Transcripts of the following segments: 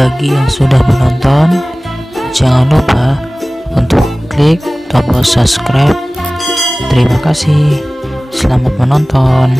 bagi yang sudah menonton, jangan lupa untuk klik tombol subscribe. Terima kasih. Selamat menonton.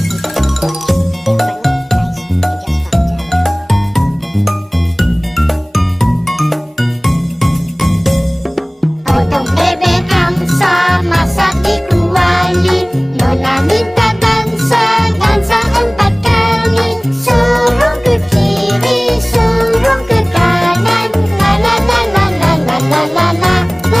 La la la la la.